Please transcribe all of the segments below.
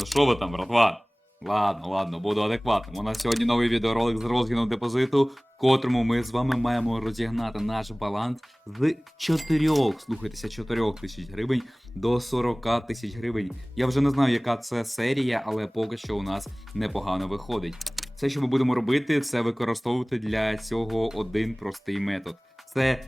Ну що ви там, братва? Ладно, ладно, буду адекватним. У нас сьогодні новий відеоролик з розгіном депозиту, в котрому ми з вами маємо розігнати наш баланс з 4, слухайтеся, 4 тисяч гривень до 40 тисяч гривень. Я вже не знаю, яка це серія, але поки що у нас непогано виходить. Все, що ми будемо робити, це використовувати для цього один простий метод. Це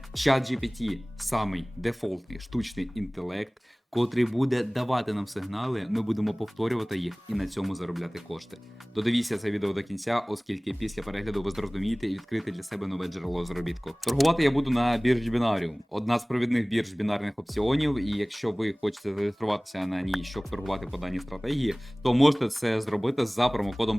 ChatGPT, самий дефолтний штучний інтелект, котрий буде давати нам сигнали. Ми будемо повторювати їх і на цьому заробляти кошти. Додивіться це відео до кінця, оскільки після перегляду ви зрозумієте і відкрите для себе нове джерело заробітку. Торгувати я буду на біржі Binarium, одна з провідних бірж бінарних опціонів. І якщо ви хочете зареєструватися на ній, щоб торгувати по даній стратегії, то можете це зробити за промокодом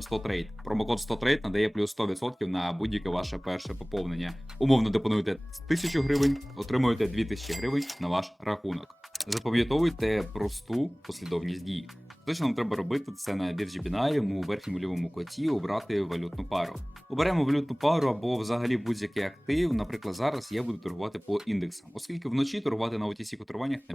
100Trade. Промокод 100Trade надає плюс 100% на будь-яке ваше перше поповнення. Умовно депонуєте 1000 гривень, отримуєте 2000 гривень на ваш рахунок. Запам'ятовуйте просту послідовність дій. Те, що нам треба робити, це на біржі Binarium у верхньому лівому коті обрати валютну пару. Оберемо валютну пару або взагалі будь-який актив. Наприклад, зараз я буду торгувати по індексам, оскільки вночі торгувати на OTC котруваннях на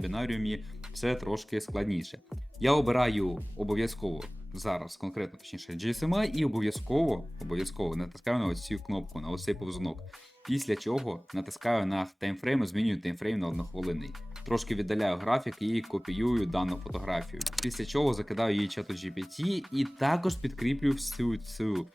Binarium це трошки складніше. Я обираю обов'язково зараз, конкретно точніше, GSMI, і обов'язково обов'язково натискаю на оцю кнопку, на оцей повзунок. Після чого натискаю на таймфрейм, і змінюю таймфрейм на однохвилинний. Трошки віддаляю графік і копіюю дану фотографію. Після чого закидаю її чату GPT і також підкріплю всю цю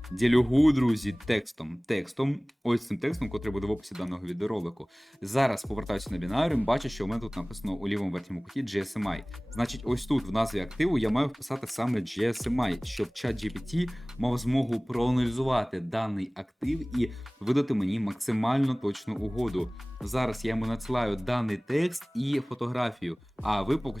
ділюгу, друзі, текстом. Текстом, ось цим текстом, котрий буде в описі даного відеоролику. Зараз повертаюся на бінаріум, бачу, що у мене тут написано у лівому верхньому куті GSMI. Значить, ось тут в назві активу я маю вписати саме GSMI, щоб чат GPT мав змогу проаналізувати даний актив і видати мені максимально точну угоду. Зараз я йому надсилаю даний текст і фотографію. А ви поки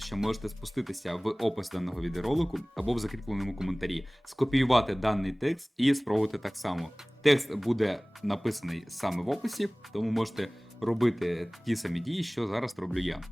що можете спуститися в опис даного відеоролику або в закріпленому коментарі, скопіювати даний текст і спробувати так само. Текст буде написаний саме в описі, тому можете робити ті самі дії, що зараз роблю я.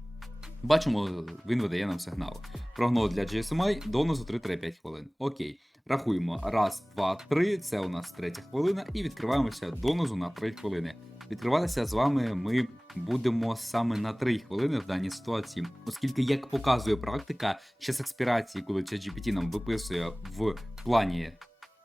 Бачимо, він видає нам сигнал. Прогноз для GSMI донозу 3-5 хвилин. Окей. Рахуємо. Раз, два, три. Це у нас третя хвилина, і відкриваємося донозу на 3 хвилини. Відкриватися з вами ми будемо саме на 3 хвилини в даній ситуації, оскільки, як показує практика, час експірації, коли ChatGPT нам виписує в плані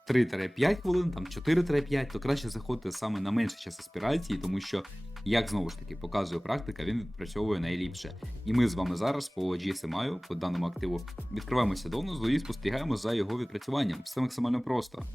3-5 хвилин, там 4-5, то краще заходити саме на менший час аспірації, тому що, як знову ж таки показує практика, він відпрацьовує найліпше. І ми з вами зараз по GSMI, по даному активу, відкриваємося донозу і спостерігаємо за його відпрацюванням. Все максимально просто.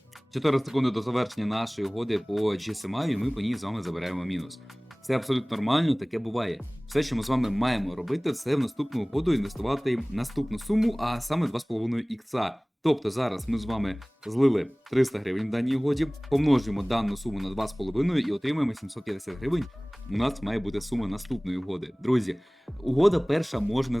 4 секунди до завершення нашої угоди по GSMI, і ми по ній з вами забираємо мінус. Це абсолютно нормально, таке буває. Все, що ми з вами маємо робити, це в наступну угоду інвестувати наступну суму, а саме 2,5 ікса. Тобто зараз ми з вами злили 300 гривень в даній угоді, помножуємо дану суму на 2,5 і отримаємо 750 гривень. У нас має бути сума наступної угоди. Друзі, угода перша може не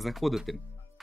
заходити.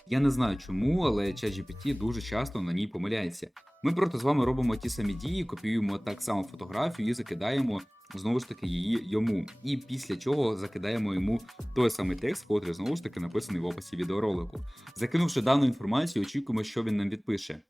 Я не знаю чому, але ChatGPT дуже часто на ній помиляється. Ми просто з вами робимо ті самі дії, копіюємо так само фотографію і закидаємо знову ж таки її йому. І після чого закидаємо йому той самий текст, котрий знову ж таки написаний в описі відеоролику. Закинувши дану інформацію, очікуємо, що він нам відпише.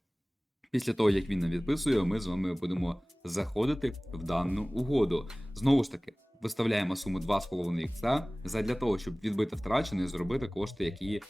Після того, як він нам відписує, ми з вами будемо заходити в дану угоду. Знову ж таки, виставляємо суму 2,5 ікса задля того, щоб відбити втрачене і зробити кошти, які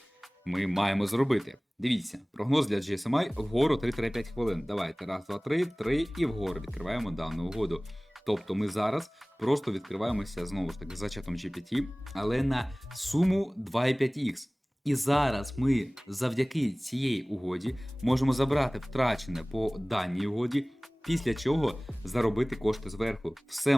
ми маємо зробити. Дивіться, прогноз для GSMI вгору 3-5 хвилин. Давайте, раз, два, три, три і вгору відкриваємо дану угоду. Тобто ми зараз просто відкриваємося знову ж таки за чатом GPT, але на суму 2,5х. І зараз ми завдяки цієї угоді можемо забрати втрачене по даній угоді, після чого заробити кошти зверху. Все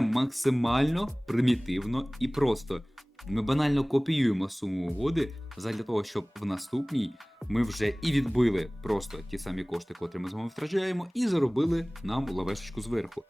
максимально примітивно і просто. Ми банально копіюємо суму угоди задля того, щоб в наступній ми вже і відбили просто ті самі кошти, котрі ми з вами втрачаємо, і заробили нам лавешечку зверху.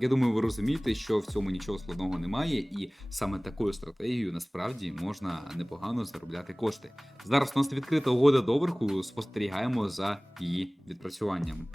Я думаю, ви розумієте, що в цьому нічого складного немає, і саме такою стратегією насправді можна непогано заробляти кошти. Зараз у нас відкрита угода доверху, спостерігаємо за її відпрацюванням.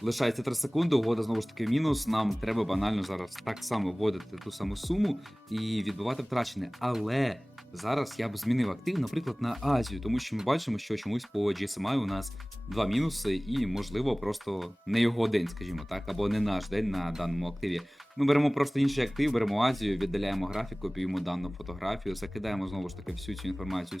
Лишається 3 секунди, угода знову ж таки мінус. Нам треба банально зараз так само вводити ту саму суму і відбивати втрачене. Але зараз я б змінив актив, наприклад, на Азію, тому що ми бачимо, що чомусь по GSMI у нас два мінуси, і, можливо, просто не його день, скажімо так, або не наш день на даному активі. Ми беремо просто інший актив, беремо Азію, віддаляємо графік, копіюємо дану фотографію, закидаємо знову ж таки всю цю інформацію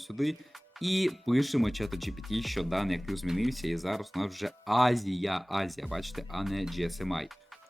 сюди. І пишемо чату GPT, що даний актив змінився, і зараз у нас вже Азія, Азія, бачите, а не GSMI.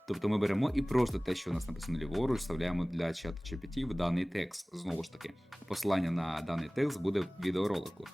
Тобто ми беремо і просто те, що у нас написано ліворуч, вставляємо для чату GPT в даний текст. Знову ж таки, посилання на даний текст буде в відеоролику.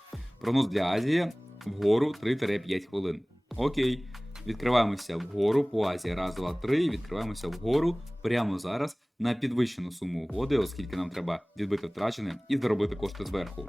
Прогноз для Азії вгору 3-5 хвилин. Окей. Відкриваємося вгору по Азії. Раз, два, три. Відкриваємося вгору прямо зараз на підвищену суму угоди, оскільки нам треба відбити втрачене і заробити кошти зверху.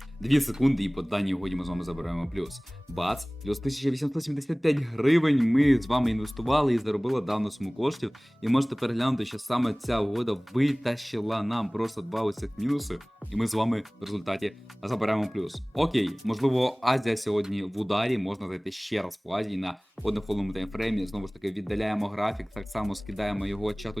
Дві секунди, і по даній угоді ми з вами забираємо плюс. Бац, плюс 1875 гривень. Ми з вами інвестували і заробили дану суму коштів. І можете переглянути, що саме ця угода витащила нам просто два ось мінуси, і ми з вами в результаті заберемо плюс. Окей, можливо, Азія сьогодні в ударі. Можна зайти ще раз по Азії на однофоловому таймфреймі. Знову ж таки, віддаляємо графік, так само скидаємо його чату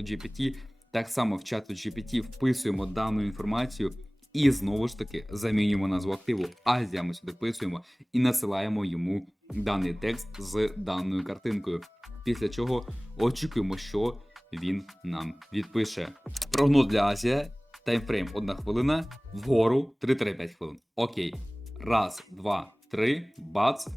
GPT. Так само в чату GPT вписуємо дану інформацію. І знову ж таки замінюємо назву активу. Азія ми сюди вписуємо і насилаємо йому даний текст з даною картинкою. Після чого очікуємо, що він нам відпише. Прогноз для Азія. Таймфрейм 1 хвилина. Вгору 3-5 хвилин. Окей. Раз, два, три. Бац.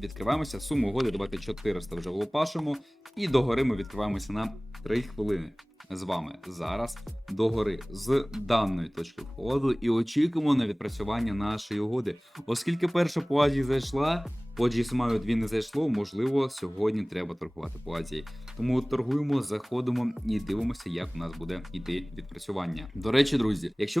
Відкриваємося. Суму угоди давайте 400 вже влупашимо. І догори ми відкриваємося на 3 хвилини з вами зараз догори з даної точки входу і очікуємо на відпрацювання нашої угоди. Оскільки перша по Азії зайшла, по GSMI 2 не зайшло, можливо, сьогодні треба торгувати по Азії. Тому торгуємо, заходимо і дивимося, як у нас буде йти відпрацювання. До речі, друзі, якщо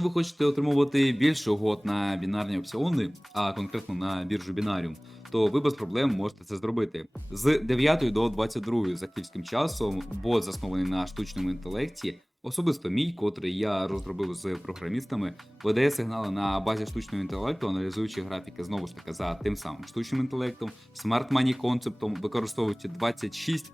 ви хочете отримувати більше угод на бінарні опціони, а конкретно на біржу Бінаріум, то ви без проблем можете це зробити. З 9 до 22 за київським часом бот заснований на штучному інтелекті. Особисто мій, котрий я розробив з програмістами, видає сигнали на базі штучного інтелекту, аналізуючи графіки знову ж таки за тим самим штучним інтелектом, смарт мані концептом, використовуючи 26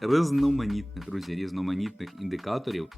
різноманітних друзі, різноманітних індикаторів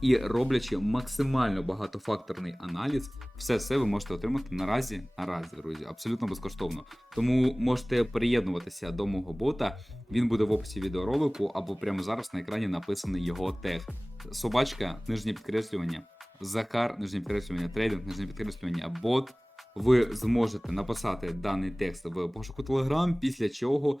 і роблячи максимально багатофакторний аналіз, все це ви можете отримати наразі, наразі, друзі, абсолютно безкоштовно. Тому можете приєднуватися до мого бота. Він буде в описі відеоролику або прямо зараз на екрані написаний його тег. Собачка, нижнє підкреслювання, Закар, нижнє підкреслювання, трейдинг, нижнє підкреслювання, бот. Ви зможете написати даний текст в пошуку Telegram, після чого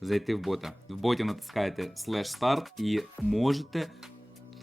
зайти в бота. В боті натискаєте slash start і можете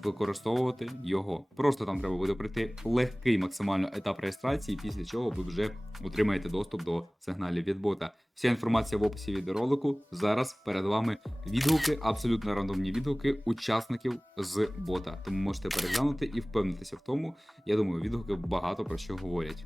використовувати його. Просто там треба буде пройти легкий максимально етап реєстрації, після чого ви вже отримаєте доступ до сигналів від бота. Вся інформація в описі відеоролику. Зараз перед вами відгуки, абсолютно рандомні відгуки учасників з бота. Тому можете переглянути і впевнитися в тому. Я думаю, відгуки багато про що говорять.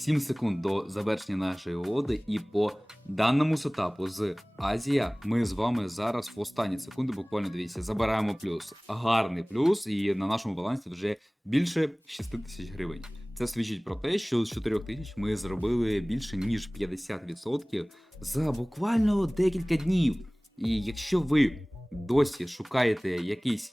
7 секунд до завершення нашої угоди, і по даному сетапу з Азія ми з вами зараз в останні секунди, буквально дивіться, забираємо плюс. Гарний плюс, і на нашому балансі вже більше 6 тисяч гривень. Це свідчить про те, що з 4 тисяч ми зробили більше ніж 50% за буквально декілька днів. І якщо ви досі шукаєте якісь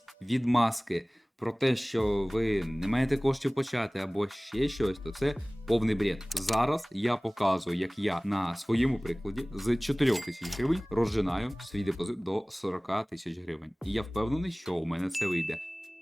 відмазки про те, що ви не маєте коштів почати або ще щось, то це повний бред. Зараз я показую, як я на своєму прикладі з 4 тисяч гривень розжинаю свій депозит до 40 тисяч гривень. І я впевнений, що у мене це вийде.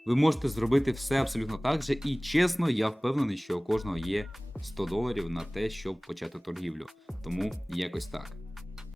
Ви можете зробити все абсолютно так же, і чесно, я впевнений, що у кожного є 100 доларів на те, щоб почати торгівлю. Тому якось так.